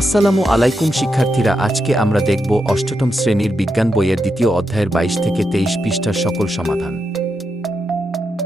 আসসালামু আলাইকুম, শিক্ষার্থীরা। আজকে আমরা দেখব অষ্টম শ্রেণির বিজ্ঞান বইয়ের দ্বিতীয় অধ্যায়ের বাইশ থেকে তেইশ পৃষ্ঠার সকল সমাধান।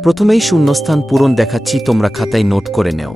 প্রথমেই শূন্যস্থান পূরণ দেখাচ্ছি, তোমরা খাতায় নোট করে নেও।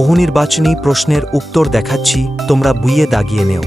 বহুনির্বাচনী প্রশ্নের উত্তর দেখাচ্ছি, তোমরা বুইয়ে দাগিয়ে নেও।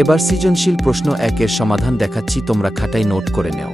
এবার সৃজনশীল প্রশ্ন একের সমাধান দেখাচ্ছি, তোমরা খাতায় নোট করে নেও।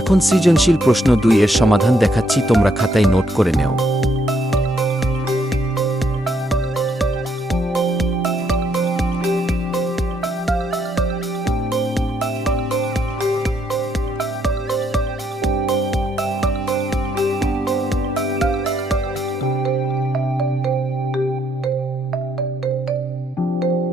এখন সৃজনশীল প্রশ্ন দুই এর সমাধান দেখাচ্ছি তোমরা খাতায় নোট করে নেও।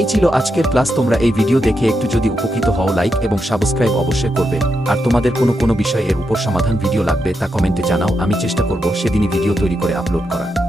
এই ছিল আজকের ক্লাস। তোমরা এই ভিডিও দেখে একটু যদি উপকৃত হও, লাইক এবং সাবস্ক্রাইব অবশ্যই করবে। আর তোমাদের কোনো কোনো বিষয়ের উপর সমাধান ভিডিও লাগবে তা কমেন্টে জানাও। আমি চেষ্টা করব সেদিনই ভিডিও তৈরি করে আপলোড করার।